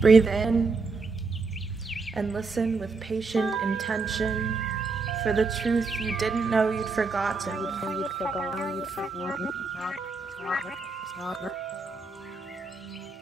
Breathe in and listen with patient intention for the truth you didn't know you'd forgotten.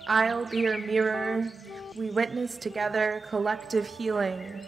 I'll be your mirror. We witness together collective healing.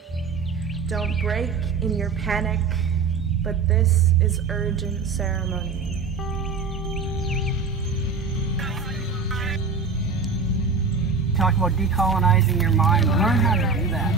Don't break in your panic, but this is urgent ceremony. Talk about decolonizing your mind. Learn how to do that.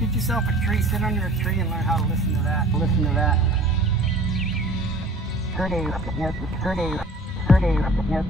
Get yourself a tree, sit under a tree and learn how to listen to that. Listen to that. Purdue, yes, Purdue. Purdue, yes.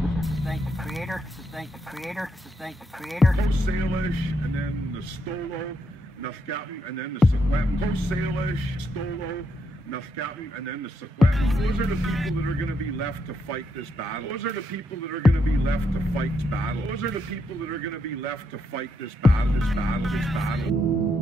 Thank the creator, thank the creator, thank the creator. Coast Salish, and then the Stolo, Nafgatin, and then the Sequatin. Coast Salish, Stolo, Nafgatin, and then the Sequatin. Those are the people that are going to be left to fight this battle. Those are the people that are going to be left to fight this battle. Those are the people that are going to be left to fight this battle, this battle, this battle.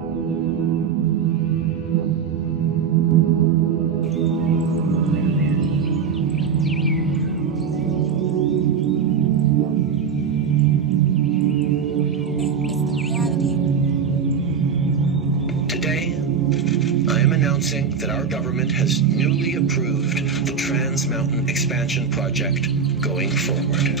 Our government has newly approved the Trans Mountain Expansion Project going forward.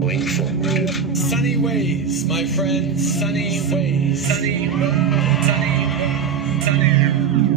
Going forward. Sunny ways, my friend. Sunny ways. Sunny ways. Sunny ways. Sunny One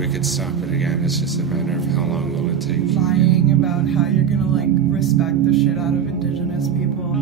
we could stop it again. It's just a matter of how long will it take. Lying about how you're gonna like respect the shit out of indigenous people.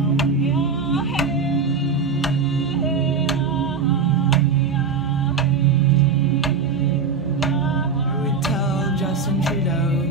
I would tell Justin Trudeau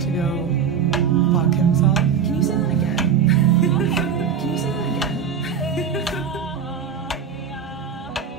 to go fuck himself. Can you say that again? Can you say that again?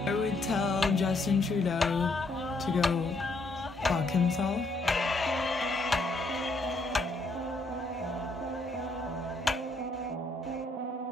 I would tell Justin Trudeau to go fuck himself.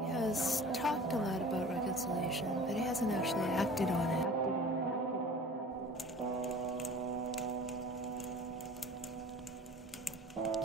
He has talked a lot about reconciliation, but he hasn't actually acted on it.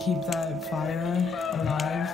Keep that fire alive.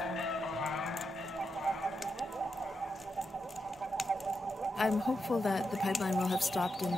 I'm hopeful that the pipeline will have stopped in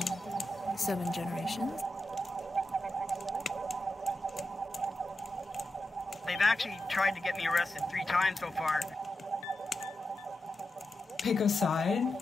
seven generations. Actually tried to get me arrested three times so far. Pick a side.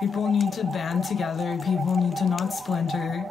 People need to band together. People need to not splinter.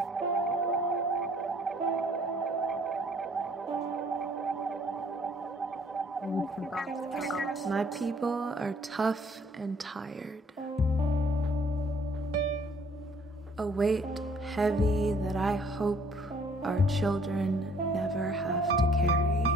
My people are tough and tired. A weight heavy that I hope our children never have to carry.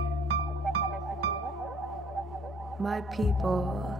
My people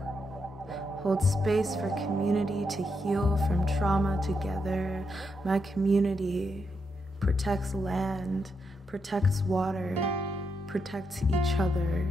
hold space for community to heal from trauma together. My community protects land, protects water, protects each other.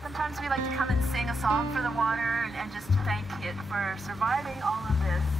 Sometimes we like to come and sing a song for the water and, and just thank it for surviving all of this.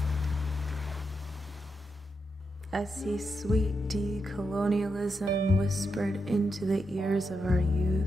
See sweet decolonialism whispered into the ears of our youth.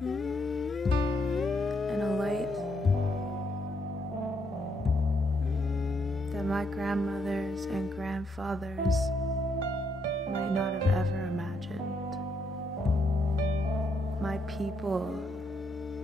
And a light that my grandmothers and grandfathers might not have ever imagined. My people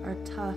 are tough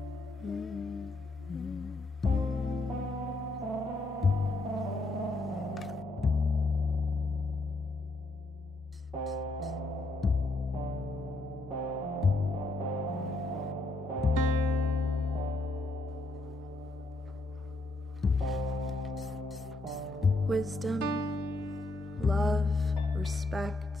wisdom, love, respect,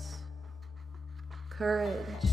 courage,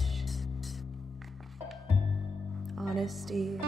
honesty,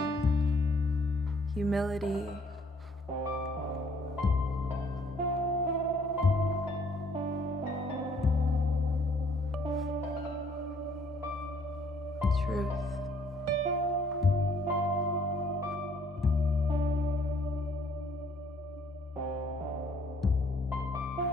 humility.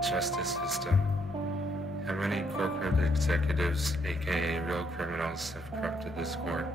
Justice system. How many corporate executives, aka real criminals, have corrupted this court?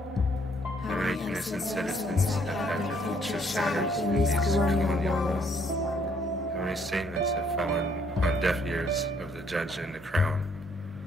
How many innocent citizens have had their futures shattered in these colonial laws? How many statements have fallen on deaf ears of the judge and the crown?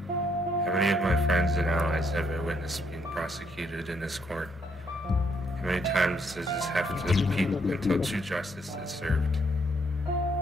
How many of my friends and allies have I witnessed being prosecuted in this court? How many times does this have to repeat until true justice is served?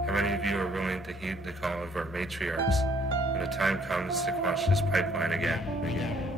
How many of you are willing to heed the call of our matriarchs when the time comes to quash this pipeline again? again?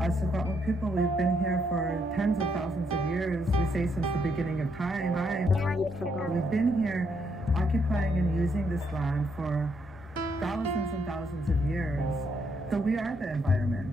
As Secwepemc people, we've been here for tens of thousands of years. We say since the beginning of time. We've been here occupying and using this land for thousands and thousands of years. So we are the environment.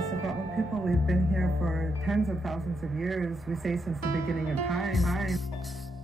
Secwepemc people, we've been here for tens of thousands of years. We say since the beginning of time.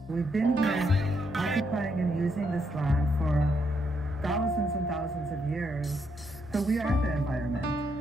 We've been here occupying and using this land for thousands and thousands of years. So we are the environment.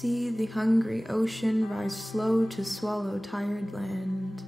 See the hungry ocean rise slow to swallow tired land.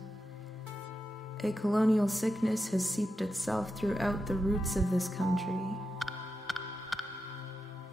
A colonial sickness has seeped itself throughout the roots of this country.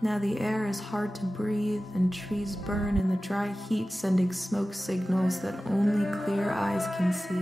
Now the air is hard to breathe, and trees burn in the dry heat, sending smoke signals that only clear eyes can see.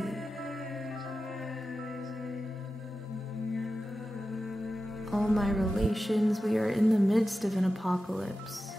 All my relations, we are in the midst of an apocalypse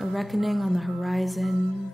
a reckoning on the horizon.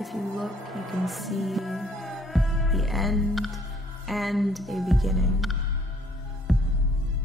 If you look, you can see the end and a beginning.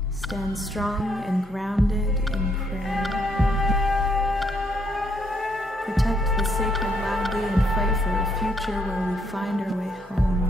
Stand strong and grounded in prayer. Protect the sacred loudly and fight for a future where we find our way home.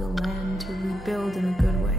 The land to rebuild in a good way.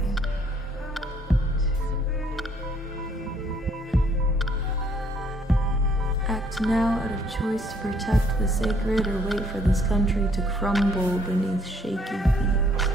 Act now out of choice to protect the sacred or wait for this country to crumble beneath shaky feet.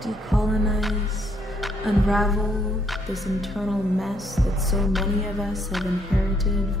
Decolonize, unravel this internal mess that so many of us have inherited.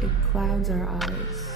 It clouds our eyes.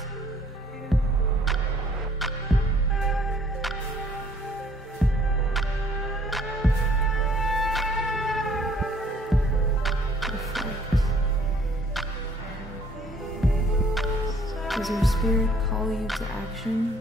Spirit call you to action?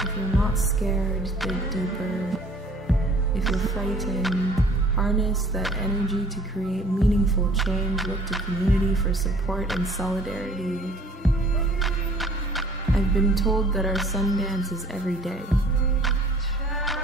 If you're not scared, dig deeper. If you're frightened, harness that energy to create meaningful change. Look to community for support and solidarity. I've been told that our Sundance is every day.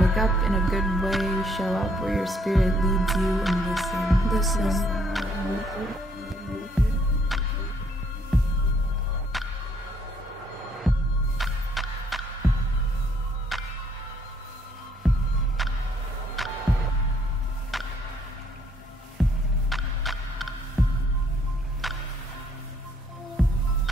Wake up in a good way, show up where your spirit leads you, and listen. Listen.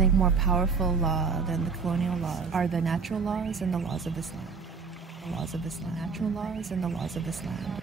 Think more powerful law than the colonial laws are the natural laws and the laws of this land. The laws of this land. Natural laws and the laws of this land.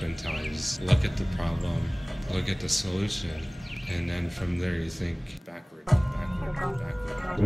What I've been taught is look at the problem, look at the solution, and then from there you think backward, backward, backward.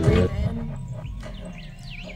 Breathe in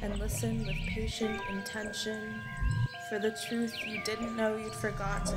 and listen with patient intention for the truth you didn't know. You'd forgotten.